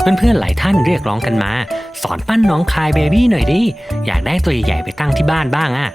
เพื่อนๆหลายท่านเรียกร้องกันมา สอนปั้นน้องคายเบบี้หน่อยดิ อยากได้ตัวใหญ่ๆไปตั้งที่บ้านบ้างอะ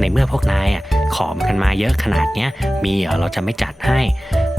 ในเมื่อพวกนายอะขอมกันมาเยอะขนาดเนี้ย มีเหรอเราจะไม่จัดให้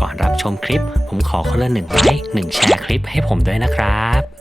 ก่อนรับชมคลิป ผมขอคนละหนึ่งไลค์หนึ่งแชร์คลิปให้ผมด้วยนะครับ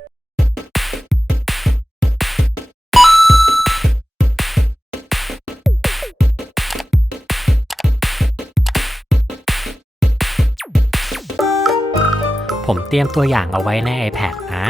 ผมเตรียมตัวอย่างเอาไว้ใน iPad นะ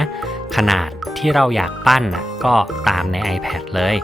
ขนาดที่เราอยากปั้นน่ะก็ตามใน iPad เลย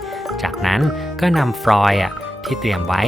จากนั้นก็นำฟลอยด์อะที่เตรียมไว้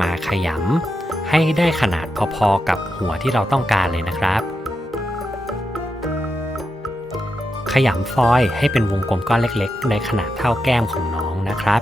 มาขยำให้ได้ขนาดพอๆกับหัวที่เราต้องการเลยนะครับ ขยำฟอยล์ให้เป็นวงกลมก้อนเล็กๆ ในขนาดเท่าแก้มของน้องนะครับ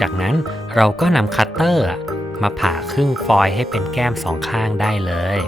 จากนั้นเราก็นำคัตเตอร์อะ มาผ่าครึ่งฟอยล์ให้เป็นแก้มสองข้างได้เลย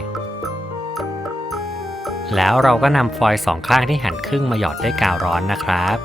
แล้วเราก็นำฟอยล์สองข้างที่หั่นครึ่งมาหยอดด้วยกาวร้อนนะครับ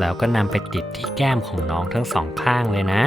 แล้วก็นำไปติดที่แก้มของน้องทั้งสองข้างเลยนะ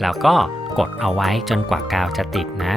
แล้วก็กดเอาไว้จนกว่ากาวจะติดนะ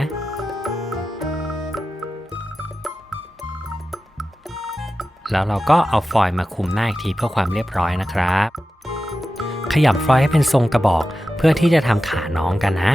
แล้วเราก็เอาฟอยล์มาคุมหน้าอีกทีเพื่อความเรียบร้อยนะครับ ขยำฟอยล์ให้เป็นทรงกระบอก เพื่อที่จะทำขาน้องกันนะ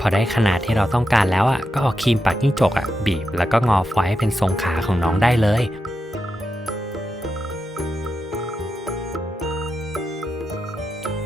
พอได้ขนาดที่เราต้องการแล้วอะก็เอาครีมปักจิ้งจกอะบีบ แล้วก็งอฟอยล์ให้เป็นทรงขาของน้องได้เลย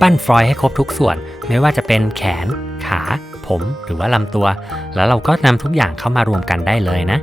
ปั้นฟอยล์ให้ครบทุกส่วนไม่ว่าจะเป็นแขน ขา ผม หรือว่าลำตัว แล้วเราก็นำทุกอย่างเข้ามารวมกันได้เลยนะ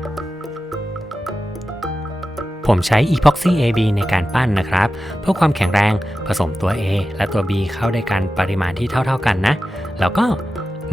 ผมใช้ Epoxy AB ในการปั้นนะครับ เพื่อความแข็งแรงผสมตัว A และตัว B เข้าด้วยกันปริมาณที่เท่าๆกันนะ แล้วก็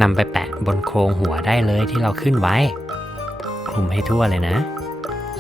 นำไปแปะบนโครงหัวได้เลยที่เราขึ้นไว้ คลุมให้ทั่วเลยนะ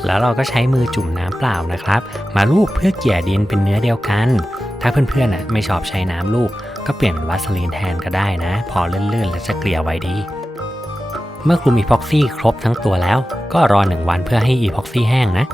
แล้วเราก็ใช้มือจุ่มน้ำเปล่านะครับ มาลูบเพื่อเกลี่ยดินเป็นเนื้อเดียวกัน ถ้าเพื่อนๆน่ะไม่ชอบใช้น้ำลูบก็เปลี่ยนเป็นวัสลีนแทนก็ได้นะ พอลื่นๆ แล้วจะเกลี่ยไว้ดีเมื่อคลุมอีพ็อกซี่ครบทั้งตัวแล้ว ก็รอหนึ่งวันเพื่อให้อีพ็อกซี่แห้งนะ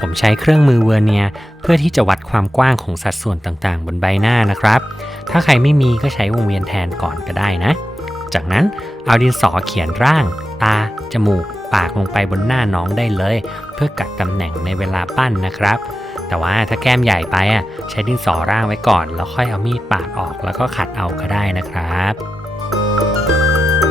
ผมใช้เครื่องมือเวอร์เนียเพื่อที่จะวัดความกว้างของสัดส่วนต่างๆ บนใบหน้านะครับ ถ้าใครไม่มีก็ใช้วงเวียนแทนก่อนก็ได้นะ จากนั้นเอาดินสอเขียนร่าง ตา จมูก ปากลงไปบนหน้าน้องได้เลย เพื่อกัดตำแหน่งในเวลาปั้นนะครับ แต่ว่าถ้าแก้มใหญ่ไปอะใช้ดินสอร่างไว้ก่อน แล้วค่อยเอามีดปาดออกแล้วก็ขัดเอาก็ได้นะครับ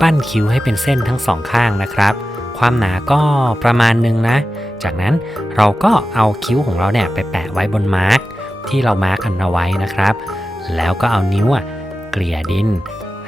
ปั้นคิ้วให้เป็นเส้นทั้งสองข้างนะครับ ความหนาก็ประมาณหนึงนะ จากนั้นเราก็เอาคิ้วของเราเนี่ยไปแปะไว้บนมาร์กที่เรามาร์กันเอาไว้นะครับ แล้วก็เอานิ้วอะเกลี่ยดิน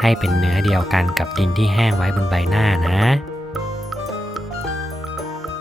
ให้เป็นเนื้อเดียวกันกับดินที่แห้งไว้บนใบหน้านะ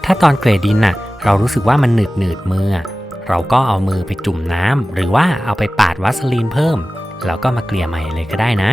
ถ้าตอนเกลี่ยดินน่ะ เรารู้สึกว่ามันหนืดหนืดมืออะเราก็เอามือไปจุ่มน้ำหรือว่าเอาไปปาดวัสลีนเพิ่ม แล้วก็มาเกลี่ยใหม่เลยก็ได้นะ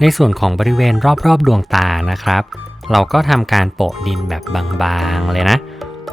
ในส่วนของบริเวณรอบๆดวงตานะครับ เราก็ทำการโปะดินแบบบางๆเลยนะ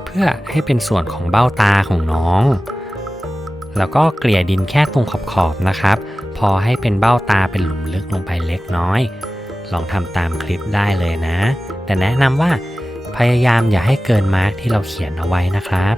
เพื่อให้เป็นส่วนของเบ้าตาของน้อง แล้วก็เกลี่ยดินแค่ตรงขอบๆนะครับ พอให้เป็นเบ้าตาเป็นหลุมลึกลงไปเล็กน้อย ลองทำตามคลิปได้เลยนะ แต่แนะนำว่าพยายามอย่าให้เกินมาร์กที่เราเขียนเอาไว้นะครับ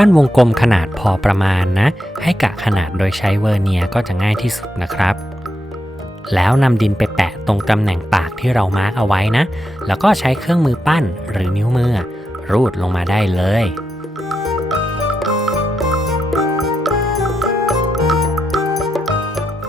ปั้นวงกลมขนาดพอประมาณนะ ให้กะขนาดโดยใช้เวอร์เนียก็จะง่ายที่สุดนะครับ แล้วนำดินไปแปะตรงตำแหน่งปากที่เรามาร์กเอาไว้นะ แล้วก็ใช้เครื่องมือปั้นหรือนิ้วมือ รูดลงมาได้เลย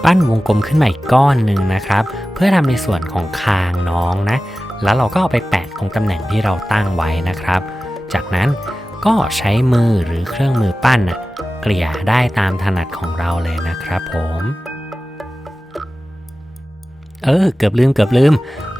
ปั้นวงกลมขึ้นมาอีกก้อนหนึ่งนะครับ เพื่อทำในส่วนของคางน้องนะ แล้วเราก็เอาไปแปะตรงตำแหน่งที่เราตั้งไว้นะครับ จากนั้น ก็ใช้มือหรือเครื่องมือปั้นเกลี่ยได้ตามถนัดของเราเลยนะครับผมเออเกือบลืมเกือบลืม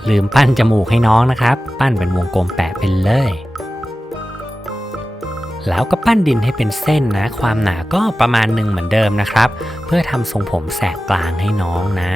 ลืมปั้นจมูกให้น้องนะครับ ปั้นเป็นวงกลมแปะเป็นเลย แล้วก็ปั้นดินให้เป็นเส้นนะ ความหนาก็ประมาณหนึ่งเหมือนเดิมนะครับ เพื่อทำทรงผมแสกกลางให้น้องนะ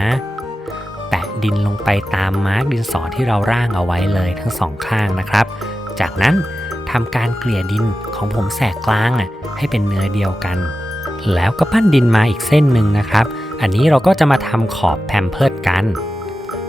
แปะดินลงไปตามมาร์กดินสอที่เราร่างเอาไว้เลยทั้งสองข้างนะครับ จากนั้น ทำการเกลี่ยดินของผมแสกกลางอะให้เป็นเนื้อเดียวกัน แล้วก็ปั้นดินมาอีกเส้นหนึ่งนะครับ อันนี้เราก็จะมาทำขอบแพมเพิร์ดกัน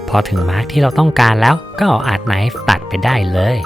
พอถึงมาร์กที่เราต้องการแล้วก็เอาอาร์ตไนฟ์ตัดไปได้เลย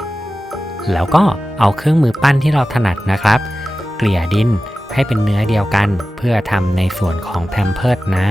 แล้วก็เอาเครื่องมือปั้นที่เราถนัดนะครับ เกลี่ยดินให้เป็นเนื้อเดียวกัน เพื่อทำในส่วนของแพมเพิร์ดนะ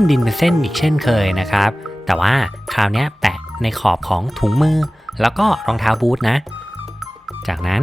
นดินเป็นเส้นอีกเช่นเคยนะครับ แต่ว่าคราวนี้แปะในขอบของถุงมือ แล้วก็รองเท้าบูทนะ จากนั้น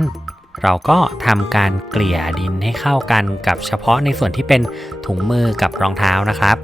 เราก็ทำการเกลี่ยดินให้เข้ากันกับเฉพาะในส่วนที่เป็นถุงมือกับรองเท้านะครับ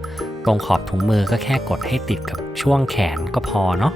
ตรงขอบถุงมือก็แค่กดให้ติดกับช่วงแขนก็พอเนาะ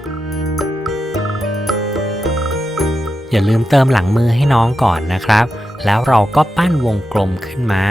อย่าลืมเติมหลังมือให้น้องก่อนนะครับ แล้วเราก็ปั้นวงกลมขึ้นมา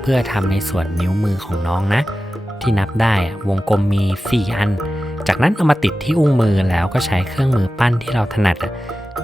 เพื่อทำในส่วนนิ้วมือของน้องนะ ที่นับได้อะวงกลมมี 4 อัน จากนั้นเอามาติดที่อุ้งมือแล้วก็ใช้เครื่องมือปั้นที่เราถนัด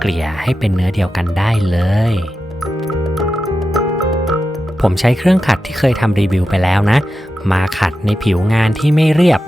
เกลี่ยให้เป็นเนื้อเดียวกันได้เลย ผมใช้เครื่องขัดที่เคยทำรีวิวไปแล้วนะ มาขัดในผิวงานที่ไม่เรียบ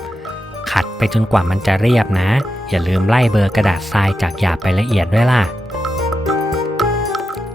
ขัดไปจนกว่ามันจะเรียบนะ อย่าลืมไล่เบอร์กระดาษทรายจากหยาบไปละเอียดด้วยล่ะ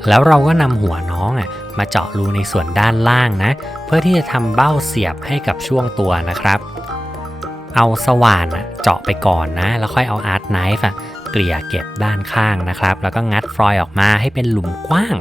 แล้วเราก็นำหัวน้องอะ มาเจาะรูในส่วนด้านล่างนะ เพื่อที่จะทำเบ้าเสียบให้กับช่วงตัวนะครับ เอาสว่านเจาะไปก่อนนะ แล้วค่อยเอาอาร์ตไนฟ์เกลี่ยเก็บด้านข้างนะครับ แล้วก็งัดฟลอยออกมาให้เป็นหลุมกว้าง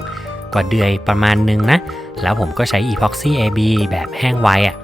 กว่าเดือยประมาณนึงนะ แล้วผมก็ใช้ Epoxy AB แบบแห้งไวอะ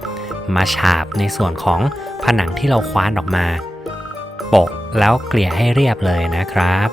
มาฉาบในส่วนของผนังที่เราคว้านออกมาปะแล้วเกลี่ยให้เรียบเลยนะครับ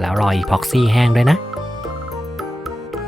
แล้วรอ Epoxy แห้งด้วยนะ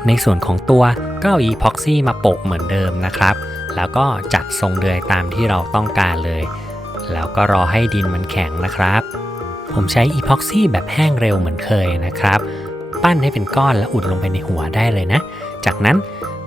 ในส่วนของตัวก็เอา Epoxy มาโปะเหมือนเดิมนะครับ แล้วก็จัดทรงเดือยตามที่เราต้องการเลย แล้วก็รอให้ดินมันแข็งนะครับ ผมใช้ Epoxy แบบแห้งเร็วเหมือนเคยนะครับ ปั้นให้เป็นก้อนแล้วอุดลงไปในหัวได้เลยนะ จากนั้น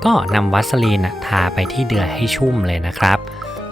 ก็นำวัสลีนทาไปที่เดือยให้ชุ่มเลยนะครับ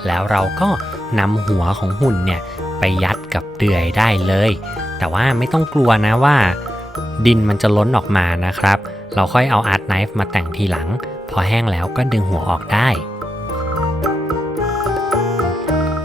แล้วเราก็นำหัวของหุ่นเนี่ยไปยัดกับเดือยได้เลย แต่ว่าไม่ต้องกลัวนะว่า ดินมันจะล้นออกมานะครับ เราค่อยเอาอาร์ตไนฟ์มาแต่งทีหลัง พอแห้งแล้วก็ดึงหัวออกได้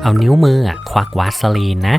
เอานิ้วมือควักวาสลีนนะ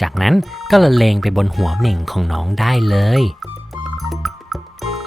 จากนั้นก็ละเลงไปบนหัวเหม่งของน้องได้เลย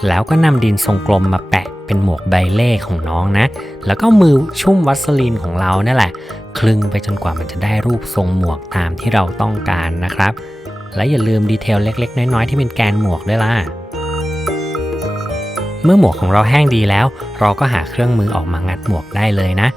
แล้วก็นำดินทรงกลมมาแปะเป็นหมวกใบเล่ของน้องนะ แล้วก็มือชุ่มวัสลีนของเรานี่ยแหละ คลึงไปจนกว่ามันจะได้รูปทรงหมวกตามที่เราต้องการนะครับ และอย่าลืมดีเทลเล็ก ๆ น้อย ๆ ที่เป็นแกนหมวกด้วยล่ะ เมื่อหมวกของเราแห้งดีแล้ว เราก็หาเครื่องมือออกมางัดหมวกได้เลยนะ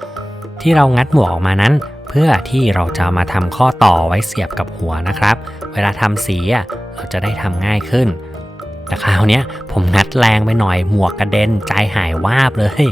ที่เรางัดหมวกออกมานั้น เพื่อที่เราจะมาทำข้อต่อไว้เสียบกับหัวนะครับ เวลาทำสีเราจะได้ทำง่ายขึ้น แต่คราวนี้ผมงัดแรงไปหน่อยหมวกกระเด็นใจหายวาบเลย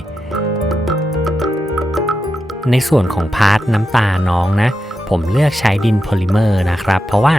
ในส่วนของพาร์ทน้ำตาน้องนะ ผมเลือกใช้ดินโพลิเมอร์นะครับ เพราะว่า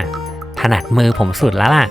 ถนัดมือผมสุดแล้วล่ะ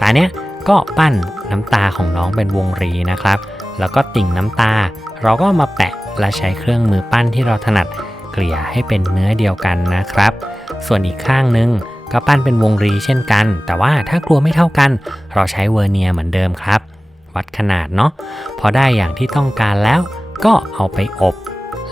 ตาเนี้ย ก็ปั้นน้ำตาของน้องเป็นวงรีนะครับ แล้วก็ติ่งน้ำตา เราก็มาแปะและใช้เครื่องมือปั้นที่เราถนัดเกลี่ยให้เป็นเนื้อเดียวกันนะครับ ส่วนอีกข้างนึงก็ปั้นเป็นวงรีเช่นกัน แต่ว่าถ้ากลัวไม่เท่ากัน เราใช้เวอร์เนียเหมือนเดิมครับ วัดขนาดเนาะ พอได้อย่างที่ต้องการแล้วก็เอาไปอบ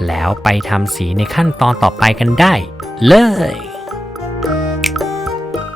แล้วไปทำสีในขั้นตอนต่อไปกันได้ เลย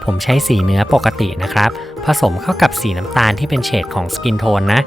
ผมใช้สีเนื้อปกตินะครับ ผสมเข้ากับสีน้ำตาลที่เป็นเฉดของสกินโทนนะ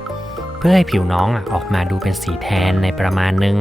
เพื่อให้ผิวน้องออกมาดูเป็นสีแทนในประมาณนึง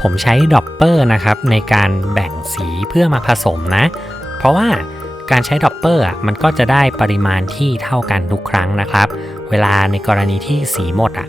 ผมใช้ดอปเปอร์นะครับในการแบ่งสีเพื่อมาผสมนะ เพราะว่าการใช้ดอปเปอร์มันก็จะได้ปริมาณที่เท่ากันทุกครั้งนะครับ เวลาในกรณีที่สีหมดอะ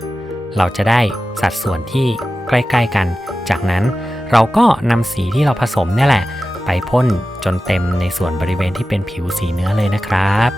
เราจะได้สัดส่วนที่ใกล้ ๆ กัน จากนั้นเราก็นำสีที่เราผสมนี่แหละ ไปพ่นจนเต็มในส่วนบริเวณที่เป็นผิวสีเนื้อเลยนะครับ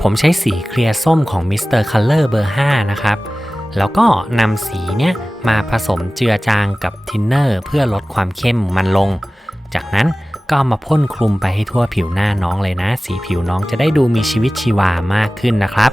ผมใช้สีเคลียร์ส้มของ Mr. Color เบอร์ 5 นะครับ แล้วก็นำสีเนี้ยมาผสมเจือจางกับทินเนอร์เพื่อลดความเข้มมันลง จากนั้นก็มาพ่นคลุมไปให้ทั่วผิวหน้าน้องเลยนะ สีผิวน้องจะได้ดูมีชีวิตชีวามากขึ้นนะครับ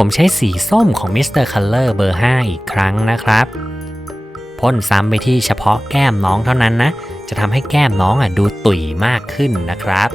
ผมใช้สีส้มของ Mr. Color เบอร์ 5 อีกครั้งนะครับพ่นซ้ำไปที่เฉพาะแก้มน้องเท่านั้นนะ จะทำให้แก้มน้องอะดูตุ๋ยมากขึ้นนะครับ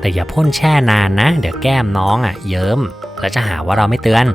แต่อย่าพ่นแช่นานนะ เดี๋ยวแก้มน้องอะเยิ้ม แล้วจะหาว่าเราไม่เตือน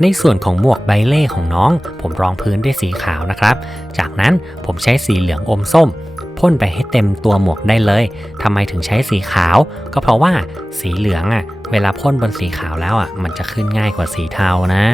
ในส่วนของหมวกใบเล่ของน้อง ผมรองพื้นด้วยสีขาวนะครับ จากนั้นผมใช้สีเหลืองอมส้ม พ่นไปให้เต็มตัวหมวกได้เลยทำไมถึงใช้สีขาว ก็เพราะว่าสีเหลืองอะ เวลาพ่นบนสีขาวแล้วอะ มันจะขึ้นง่ายกว่าสีเทานะ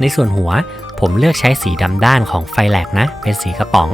ในส่วนหัวผมเลือกใช้สีดำด้านของไฟแลกนะ เป็นสีกระป๋อง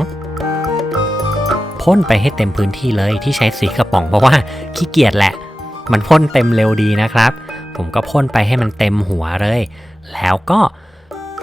พ่นไปให้เต็มพื้นที่เลยที่ใช้สีกระป๋องเพราะว่าขี้เกียจแหละ มันพ่นเต็มเร็วดีนะครับ ผมก็พ่นไปให้มันเต็มหัวเลย แล้วก็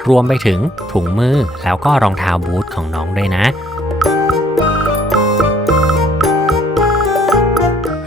รวมไปถึงถุงมือแล้วก็รองเท้าบูทของน้องด้วยนะ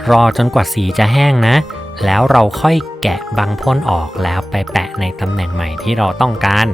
รอจนกว่าสีจะแห้งนะ แล้วเราค่อยแกะบางพ่นออกแล้วไปแปะในตำแหน่งใหม่ที่เราต้องการ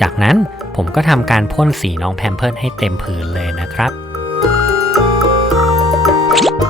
จากนั้นผมก็ทำการพ่นสีน้องแพมเพิร์ดให้เต็มผืนเลยนะครับ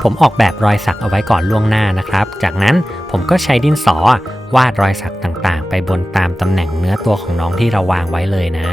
ผมออกแบบรอยสักเอาไว้ก่อนล่วงหน้านะครับ จากนั้นผมก็ใช้ดินสอวาดรอยสักต่างๆ ไปบนตามตำแหน่งเนื้อตัวของน้องที่เราวางไว้เลยนะ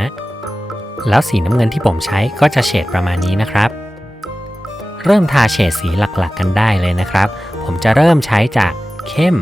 แล้วสีน้ำเงินที่ผมใช้ก็จะเฉดประมาณนี้นะครับ เริ่มทาเฉดสีหลักๆ กันได้เลยนะครับ ผมจะเริ่มใช้จากเข้ม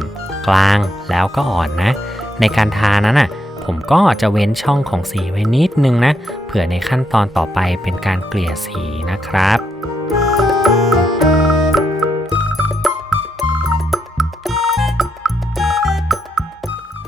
กลางแล้วก็อ่อนนะ ในการทานั้นน่ะผมก็จะเว้นช่องของสีไว้นิดนึงนะ เผื่อในขั้นตอนต่อไปเป็นการเกลี่ยสีนะครับ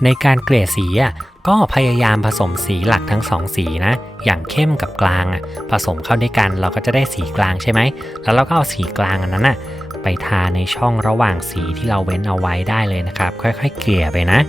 ในการเกลี่ยสีอะก็พยายามผสมสีหลักทั้งสองสีนะ อย่างเข้มกับกลางอะผสมเข้าด้วยกันเราก็จะได้สีกลางใช่ไหม แล้วเราก็เอาสีกลางอันนั้นน่ะไปทาในช่องระหว่างสีที่เราเว้นเอาไว้ได้เลยนะครับ ค่อยๆ เกลี่ยไปนะ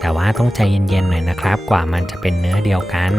แต่ว่าต้องใจเย็นๆหน่อยนะครับ กว่ามันจะเป็นเนื้อเดียวกัน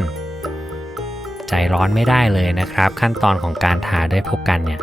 ใจร้อนไม่ได้เลยนะครับ ขั้นตอนของการทาด้วยพวกกันเนี่ย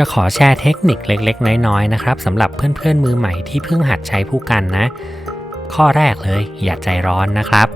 จะขอแชร์เทคนิคเล็กๆ น้อยๆนะครับสำหรับเพื่อนๆมือใหม่ที่เพิ่งหัดใช้ผู้กันนะ ข้อแรกเลยอย่าใจร้อนนะครับ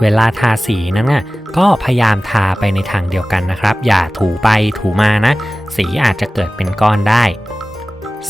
เวลาทาสีนั้นน่ะก็พยายามทาไปในทางเดียวกันนะครับ อย่าถูไปถูมานะ สีอาจจะเกิดเป็นก้อนได้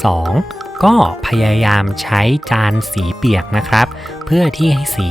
2. ก็พยายามใช้จานสีเปียกนะครับ เพื่อที่ให้สี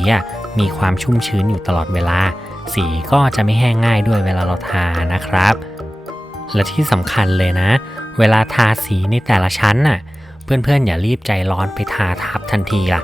มีความชุ่มชื้นอยู่ตลอดเวลา สีก็จะไม่แห้งง่ายด้วยเวลาเราทานะครับ และที่สำคัญเลยนะ เวลาทาสีในแต่ละชั้นน่ะ เพื่อนๆ อย่ารีบใจร้อนไปทาทับทันทีล่ะ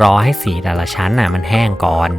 รอให้สีแต่ละชั้นน่ะมันแห้งก่อน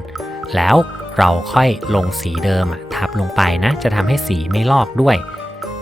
แล้วเราค่อยลงสีเดิมอะทับลงไปนะ จะทำให้สีไม่ลอกด้วย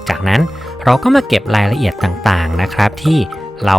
จากนั้นเราก็มาเก็บรายละเอียดต่างๆนะครับ ที่เรา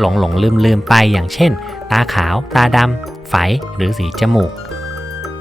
หลงหลงลืมลืมไปอย่างเช่น ตาขาว ตาดำไฝหรือสีจมูก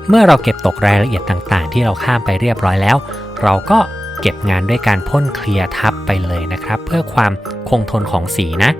เมื่อเราเก็บตกรายละเอียดต่างๆ ที่เราข้ามไปเรียบร้อยแล้ว เราก็ เก็บงานด้วยการพ่นเคลียร์ทับไปเลยนะครับ เพื่อความคงทนของสีนะ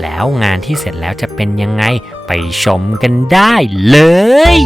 แล้วงานที่เสร็จแล้วจะเป็นยังไงไปชมกันได้เลย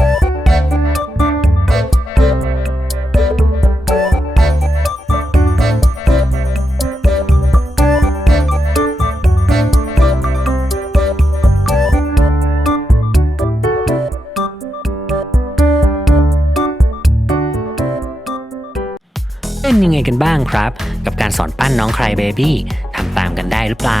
ไงกันบ้างครับ กับการสอนปั้นน้องใครเบบี้ทำตามกันได้หรือเปล่า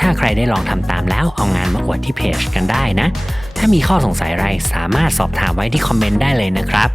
ถ้าใครได้ลองทำตามแล้วเอางานมาอวดที่เพจกันได้นะ ถ้ามีข้อสงสัยอะไรสามารถสอบถามไว้ที่คอมเมนต์ได้เลยนะครับ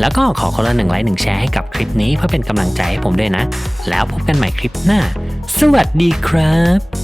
แล้วก็ขอคนละหนึ่งไลค์หนึ่งแชร์ให้กับคลิปนี้เพื่อเป็นกำลังใจให้ผมด้วยนะ แล้วพบกันใหม่คลิปหน้า สวัสดีครับ